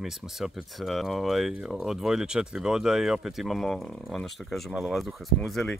mi smo se opet e, ovaj, odvojili četiri boda i opet imamo ono što kažu malo vazduha smo uzeli.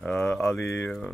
Uh, ali uh,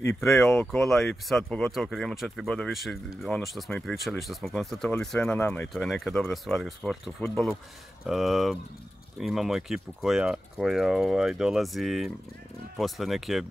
i pre ovog kola i sad pogotovo kad imamo četiri boda više ono što smo i pričali, što smo konstatovali sve na nama i to je neka dobra stvar u sportu, u futbolu. Imamo ekipu koja, koja ovaj, dolazi posle neke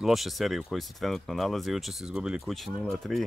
loše serije u kojoj se trenutno nalazi. Juče su izgubili kući 0-3.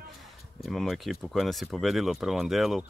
Imamo ekipu koja nas je pobedila u prvom delu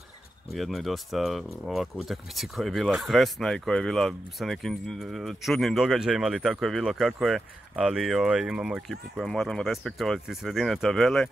u jednoj dosta ovako utakmici koja je bila stresna i koja je bila sa nekim e, čudnim događajima, ali tako je bilo kako je, ali ovaj, imamo ekipu koju moramo respektovati sredine tabele,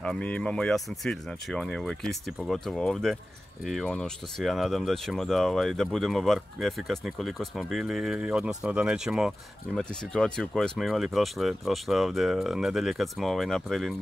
a mi imamo jasan cilj, znači on je uvek isti, pogotovo ovde. I ono što se ja nadam da ćemo da, ovaj, da budemo bar efikasni koliko smo bili, odnosno da nećemo imati situaciju koju smo imali prošle, prošle ovde nedelje kad smo ovaj, napravili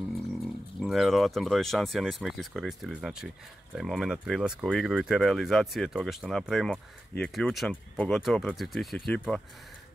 nevjerovatan broj šansi, a nismo ih iskoristili, znači taj moment prilaska u igru i te realizacije toga što napravimo je ključan, pogotovo protiv tih ekipa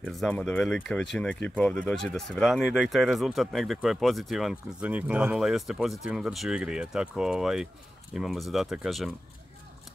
jer znamo da velika većina ekipa ovde dođe da se brani i da ih taj rezultat negde koji je pozitivan za njih 0-0 da. jeste pozitivno drži u igri. Je tako ovaj, imamo zadatak, kažem,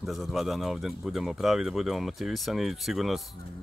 da za dva dana ovde budemo pravi, da budemo motivisani. Sigurno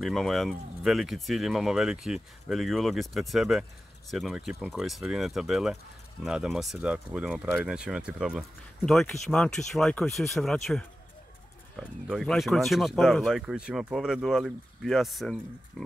imamo jedan veliki cilj, imamo veliki, veliki ulog ispred sebe s jednom ekipom koji sredine tabele. Nadamo se da ako budemo pravi nećemo imati problem. Dojkić, Mančić, Vlajković, svi se vraćaju. Lajković ima povredu. Da, Lajković ima povredu, ali ja se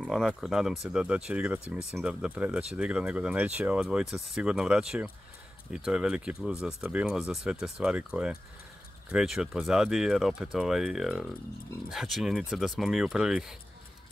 onako nadam se da, da će igrati, mislim da, da, pre, da će da igra nego da neće. Ova dvojica se sigurno vraćaju i to je veliki plus za stabilnost, za sve te stvari koje kreću od pozadi, jer opet ovaj, e, činjenica da smo mi u prvih,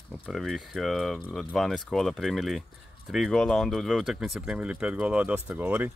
u prvih 12 e, kola primili tri gola, onda u dve utakmice primili pet golova, dosta govori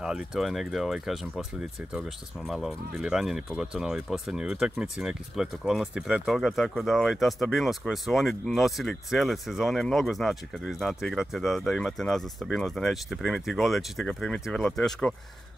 ali to je negde, ovaj, kažem, posledica i toga što smo malo bili ranjeni, pogotovo na ovoj poslednjoj utakmici, neki splet okolnosti pre toga, tako da ovaj, ta stabilnost koju su oni nosili cijele sezone mnogo znači kad vi znate igrate da, da imate nazad stabilnost, da nećete primiti gole, ćete ga primiti vrlo teško,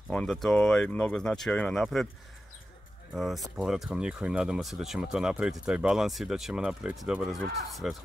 onda to ovaj, mnogo znači ovima napred. S povratkom njihovim nadamo se da ćemo to napraviti, taj balans i da ćemo napraviti dobar rezultat u svetu.